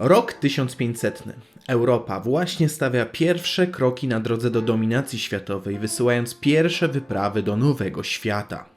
Rok 1500. Europa właśnie stawia pierwsze kroki na drodze do dominacji światowej, wysyłając pierwsze wyprawy do Nowego Świata.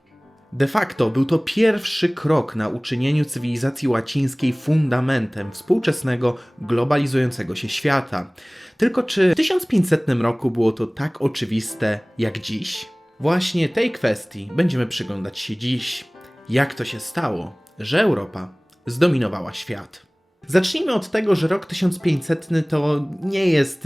De facto był to pierwszy krok na uczynieniu cywilizacji łacińskiej fundamentem współczesnego, globalizującego się świata. Tylko czy w 1500 roku było to tak oczywiste jak dziś? Właśnie tej kwestii będziemy przyglądać się dziś. Jak to się stało, że Europa zdominowała świat? Zacznijmy od tego, że rok 1500 to nie jest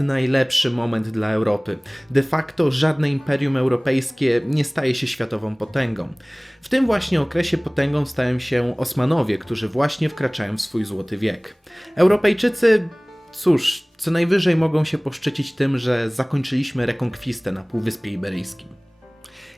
najlepszy moment dla Europy. De facto żadne imperium europejskie nie staje się światową potęgą. W tym właśnie okresie potęgą stają się Osmanowie, którzy właśnie wkraczają w swój złoty wiek. Europejczycy, cóż, co najwyżej mogą się poszczycić tym, że zakończyliśmy rekonkwistę na Półwyspie Iberyjskim.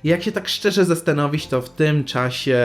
Jak się tak szczerze zastanowić, to w tym czasie,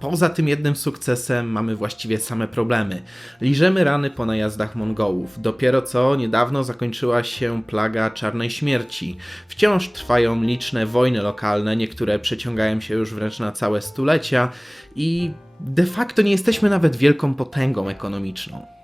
poza tym jednym sukcesem, mamy właściwie same problemy. Liżemy rany po najazdach Mongołów. Dopiero co niedawno zakończyła się plaga czarnej śmierci. Wciąż trwają liczne wojny lokalne, niektóre przeciągają się już wręcz na całe stulecia i de facto nie jesteśmy nawet wielką potęgą ekonomiczną.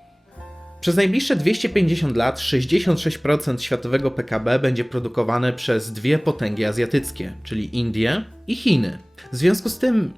Przez najbliższe 250 lat 66% światowego PKB będzie produkowane przez dwie potęgi azjatyckie, czyli Indie i Chiny. W związku z tym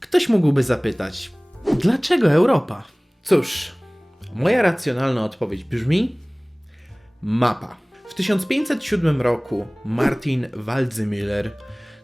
ktoś mógłby zapytać, dlaczego Europa? Cóż, moja racjonalna odpowiedź brzmi mapa. W 1507 roku Martin Waldseemüller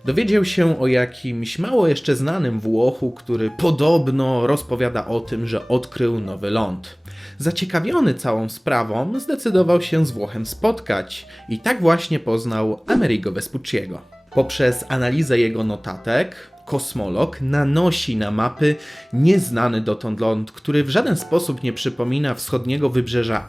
dowiedział się o jakimś mało jeszcze znanym Włochu, który podobno rozpowiada o tym, że odkrył nowy ląd. Zaciekawiony całą sprawą, zdecydował się z Włochem spotkać i tak właśnie poznał Amerigo Vespucciego. Poprzez analizę jego notatek, kosmolog nanosi na mapy nieznany dotąd ląd, który w żaden sposób nie przypomina wschodniego wybrzeża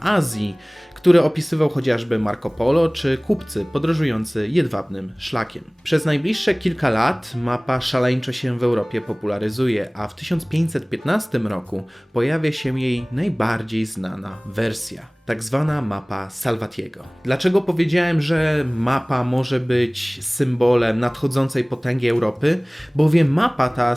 Azji, które opisywał chociażby Marco Polo czy kupcy podróżujący jedwabnym szlakiem. Przez najbliższe kilka lat mapa szaleńczo się w Europie popularyzuje, a w 1515 roku pojawia się jej najbardziej znana wersja tak zwana mapa Salvatiego. Dlaczego powiedziałem, że mapa może być symbolem nadchodzącej potęgi Europy? Bowiem mapa ta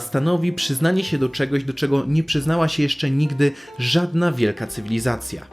stanowi przyznanie się do czegoś, do czego nie przyznała się jeszcze nigdy żadna wielka cywilizacja.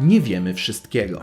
Nie wiemy wszystkiego.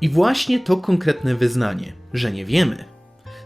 I właśnie to konkretne wyznanie, że nie wiemy,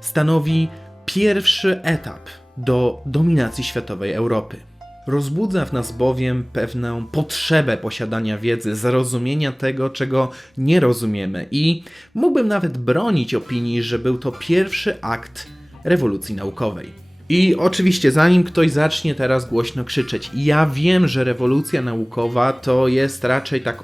stanowi pierwszy etap do dominacji światowej Europy. Rozbudza w nas bowiem pewną potrzebę posiadania wiedzy, zrozumienia tego, czego nie rozumiemy, i mógłbym nawet bronić opinii, że był to pierwszy akt rewolucji naukowej. I oczywiście, zanim ktoś zacznie teraz głośno krzyczeć, ja wiem, że rewolucja naukowa to jest raczej tak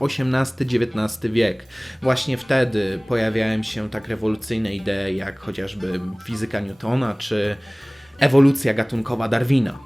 XVIII-XIX wiek. Właśnie wtedy pojawiają się tak rewolucyjne idee jak chociażby fizyka Newtona czy ewolucja gatunkowa Darwina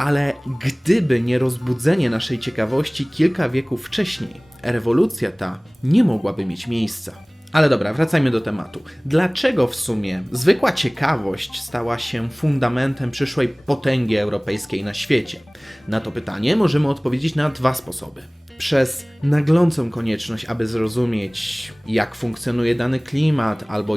ale gdyby nie rozbudzenie naszej ciekawości kilka wieków wcześniej, rewolucja ta nie mogłaby mieć miejsca. Ale dobra, wracajmy do tematu. Dlaczego w sumie zwykła ciekawość stała się fundamentem przyszłej potęgi europejskiej na świecie? Na to pytanie możemy odpowiedzieć na dwa sposoby przez naglącą konieczność, aby zrozumieć, jak funkcjonuje dany klimat albo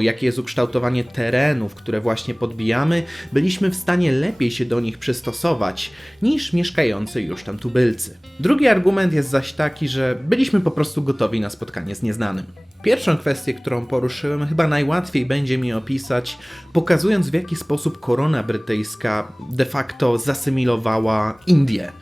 jakie jest ukształtowanie terenów, które właśnie podbijamy, byliśmy w stanie lepiej się do nich przystosować niż mieszkający już tam tubylcy. Drugi argument jest zaś taki, że byliśmy po prostu gotowi na spotkanie z nieznanym. Pierwszą kwestię, którą poruszyłem, chyba najłatwiej będzie mi opisać, pokazując w jaki sposób korona brytyjska de facto zasymilowała Indię.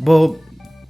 Bo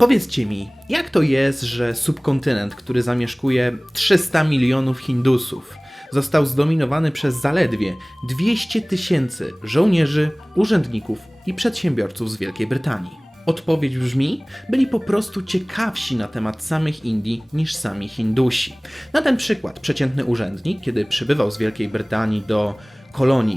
Powiedzcie mi, jak to jest, że subkontynent, który zamieszkuje 300 milionów Hindusów, został zdominowany przez zaledwie 200 tysięcy żołnierzy, urzędników i przedsiębiorców z Wielkiej Brytanii? Odpowiedź brzmi, byli po prostu ciekawsi na temat samych Indii niż sami Hindusi. Na ten przykład przeciętny urzędnik, kiedy przybywał z Wielkiej Brytanii do kolonii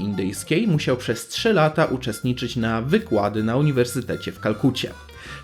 indyjskiej, musiał przez 3 lata uczestniczyć na wykłady na Uniwersytecie w Kalkucie.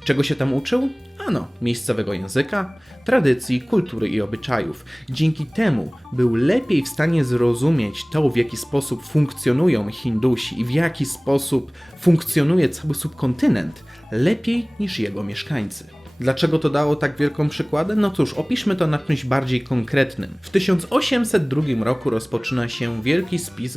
Czego się tam uczył? Ano, miejscowego języka, tradycji, kultury i obyczajów. Dzięki temu był lepiej w stanie zrozumieć to, w jaki sposób funkcjonują Hindusi i w jaki sposób funkcjonuje cały subkontynent, lepiej niż jego mieszkańcy. Dlaczego to dało tak wielką przykładę? No cóż, opiszmy to na czymś bardziej konkretnym. W 1802 roku rozpoczyna się wielki spis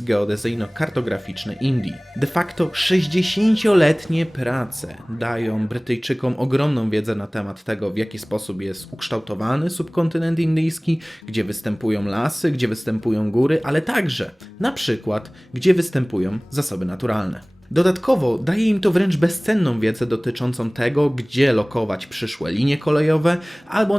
geodezyjno-kartograficzny Indii. De facto 60-letnie prace dają Brytyjczykom ogromną wiedzę na temat tego, w jaki sposób jest ukształtowany subkontynent indyjski, gdzie występują lasy, gdzie występują góry, ale także na przykład, gdzie występują zasoby naturalne. Dodatkowo daje im to wręcz bezcenną wiedzę dotyczącą tego, gdzie lokować przyszłe linie kolejowe, albo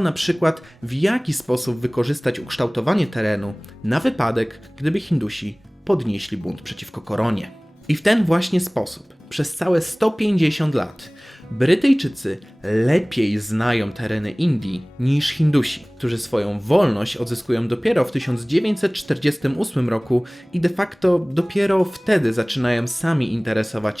na przykład w jaki sposób wykorzystać ukształtowanie terenu na wypadek, gdyby Hindusi podnieśli bunt przeciwko koronie. I w ten właśnie sposób, przez całe 150 lat, Brytyjczycy lepiej znają tereny Indii niż Hindusi, którzy swoją wolność odzyskują dopiero w 1948 roku i de facto dopiero wtedy zaczynają sami interesować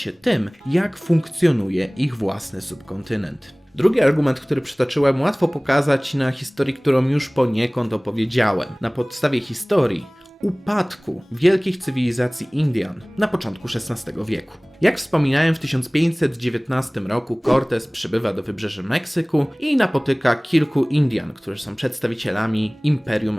się tym, jak funkcjonuje ich własny subkontynent. Drugi argument, który przytoczyłem, łatwo pokazać na historii, którą już poniekąd opowiedziałem. Na podstawie historii upadku wielkich cywilizacji Indian na początku XVI wieku. Jak wspominałem, w 1519 roku Cortés przybywa do wybrzeży Meksyku i napotyka kilku Indian, którzy są przedstawicielami Imperium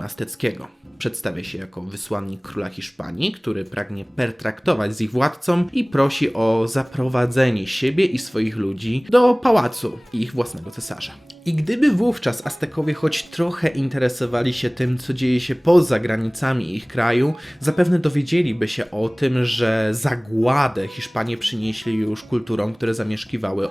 Azteckiego. Przedstawia się jako wysłannik króla Hiszpanii, który pragnie pertraktować z ich władcą i prosi o zaprowadzenie siebie i swoich ludzi do pałacu ich własnego cesarza. I gdyby wówczas Aztekowie choć trochę interesowali się tym, co dzieje się poza granicami ich kraju, zapewne dowiedzieliby się o tym, że zagładę Hiszpanie przynieśli już kulturom, które zamieszkiwały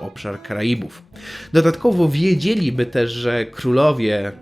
obszar Karaibów. Dodatkowo wiedzieliby też, że królowie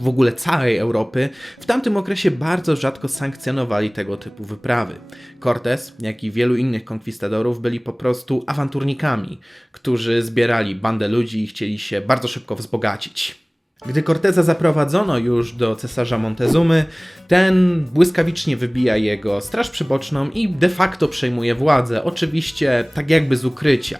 w ogóle całej Europy, w tamtym okresie bardzo rzadko sankcjonowali tego typu wyprawy. Cortés, jak i wielu innych konkwistadorów, byli po prostu awanturnikami, którzy zbierali bandę ludzi i chcieli się bardzo szybko wzbogacić. Gdy Corteza zaprowadzono już do cesarza Montezumy, ten błyskawicznie wybija jego straż przyboczną i de facto przejmuje władzę, oczywiście tak jakby z ukrycia.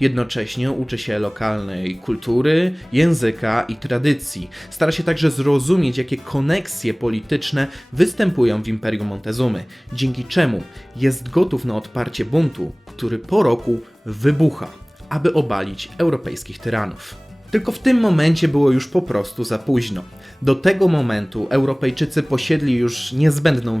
Jednocześnie uczy się lokalnej kultury, języka i tradycji. Stara się także zrozumieć, jakie koneksje polityczne występują w Imperium Montezumy, dzięki czemu jest gotów na odparcie buntu, który po roku wybucha, aby obalić europejskich tyranów. Tylko w tym momencie było już po prostu za późno. Do tego momentu Europejczycy posiedli już niezbędną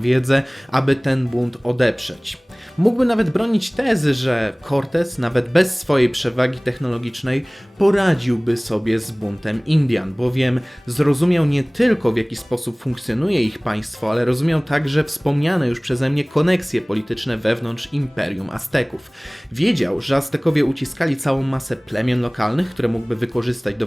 wiedzę, aby ten bunt odeprzeć. Mógłby nawet bronić tezy, że Cortés, nawet bez swojej przewagi technologicznej, poradziłby sobie z buntem Indian, bowiem zrozumiał nie tylko w jaki sposób funkcjonuje ich państwo, ale rozumiał także wspomniane już przeze mnie koneksje polityczne wewnątrz Imperium Azteków. Wiedział, że Aztekowie uciskali całą masę plemion lokalnych, które mógłby wykorzystać do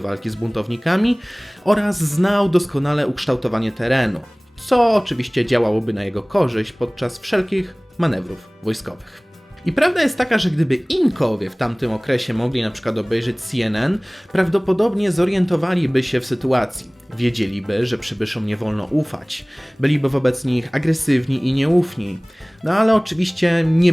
walki z buntownikami oraz znał doskonale ukształtowanie terenu, co oczywiście działałoby na jego korzyść podczas wszelkich manewrów wojskowych. I prawda jest taka, że gdyby Inkowie w tamtym okresie mogli na przykład obejrzeć CNN, prawdopodobnie zorientowaliby się w sytuacji. Wiedzieliby, że przybyszom nie wolno ufać. Byliby wobec nich agresywni i nieufni. No ale oczywiście nie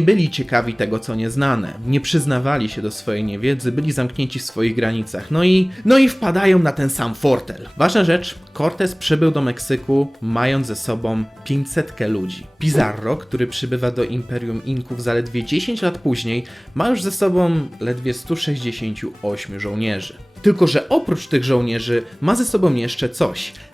byli ciekawi tego, co nieznane. Nie przyznawali się do swojej niewiedzy, byli zamknięci w swoich granicach. No i, no i wpadają na ten sam fortel. Ważna rzecz, Cortés przybył do Meksyku mając ze sobą 500 ludzi. Pizarro, który przybywa do Imperium Inków zaledwie 10 lat później, ma już ze sobą ledwie 168 żołnierzy. Tylko, że oprócz tych żołnierzy ma ze sobą jeszcze coś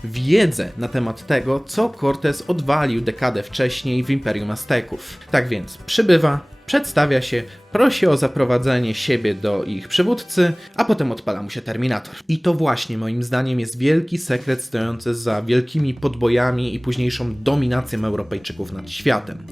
wiedzę na temat tego, co Cortés odwalił dekadę wcześniej w Imperium Azteków. Tak więc przybywa, przedstawia się, prosi o zaprowadzenie siebie do ich przywódcy, a potem odpala mu się Terminator. I to właśnie moim zdaniem jest wielki sekret stojący za wielkimi podbojami i późniejszą dominacją Europejczyków nad światem.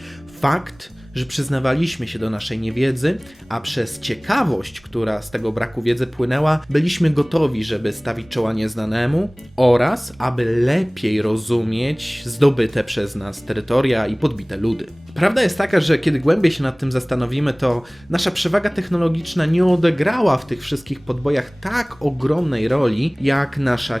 Fakt, że przyznawaliśmy się do naszej niewiedzy, a przez ciekawość, która z tego braku wiedzy płynęła, byliśmy gotowi, żeby stawić czoła nieznanemu oraz aby lepiej rozumieć zdobyte przez nas terytoria i podbite ludy. Prawda jest taka, że kiedy głębiej się nad tym zastanowimy, to nasza przewaga technologiczna nie odegrała w tych wszystkich podbojach tak ogromnej roli, jak nasza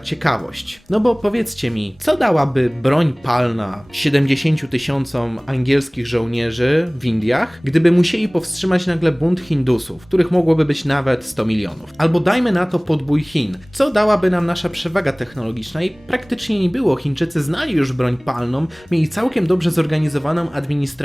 ciekawość. No bo powiedzcie mi, co dałaby broń palna 70 tysiącom angielskich żołnierzy w Indiach, gdyby musieli powstrzymać nagle bunt Hindusów, których mogłoby być nawet 100 milionów? Albo dajmy na to podbój Chin. Co dałaby nam nasza przewaga technologiczna? I praktycznie nie było. Chińczycy znali już broń palną, mieli całkiem dobrze zorganizowaną administrację,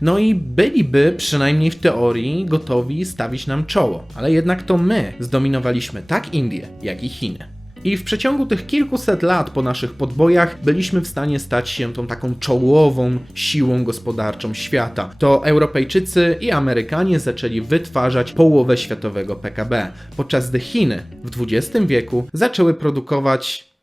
no i byliby, przynajmniej w teorii, gotowi stawić nam czoło. Ale jednak to my zdominowaliśmy tak Indię, jak i Chiny. I w przeciągu tych kilkuset lat po naszych podbojach byliśmy w stanie stać się tą taką czołową siłą gospodarczą świata. To Europejczycy i Amerykanie zaczęli wytwarzać połowę światowego PKB, podczas gdy Chiny w XX wieku zaczęły produkować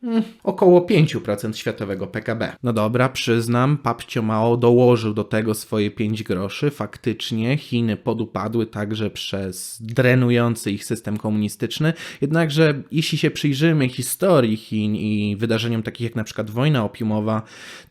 Mm, około 5% światowego PKB. No dobra, przyznam, Papcio Mao dołożył do tego swoje 5 groszy. Faktycznie Chiny podupadły także przez drenujący ich system komunistyczny. Jednakże jeśli się przyjrzymy historii Chin i wydarzeniom takich jak na przykład wojna opiumowa,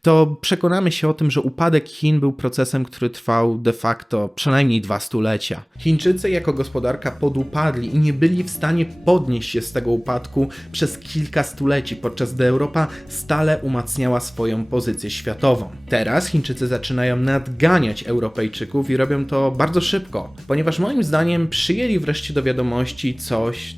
to przekonamy się o tym, że upadek Chin był procesem, który trwał de facto przynajmniej dwa stulecia. Chińczycy jako gospodarka podupadli i nie byli w stanie podnieść się z tego upadku przez kilka stuleci, podczas gdy Europa stale umacniała swoją pozycję światową. Teraz Chińczycy zaczynają nadganiać Europejczyków i robią to bardzo szybko, ponieważ moim zdaniem przyjęli wreszcie do wiadomości coś,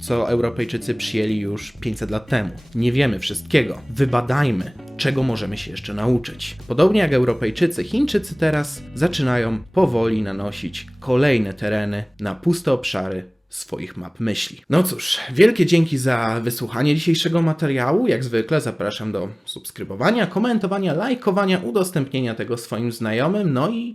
co Europejczycy przyjęli już 500 lat temu. Nie wiemy wszystkiego. Wybadajmy, czego możemy się jeszcze nauczyć. Podobnie jak Europejczycy, Chińczycy teraz zaczynają powoli nanosić kolejne tereny na puste obszary swoich map myśli. No cóż, wielkie dzięki za wysłuchanie dzisiejszego materiału. Jak zwykle zapraszam do subskrybowania, komentowania, lajkowania, udostępnienia tego swoim znajomym. No i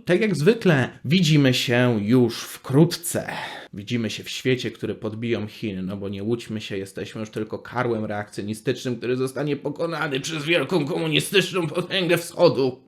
tak jak zwykle widzimy się już wkrótce. Widzimy się w świecie, który podbiją Chiny, no bo nie łudźmy się, jesteśmy już tylko karłem reakcjonistycznym, który zostanie pokonany przez wielką komunistyczną potęgę wschodu.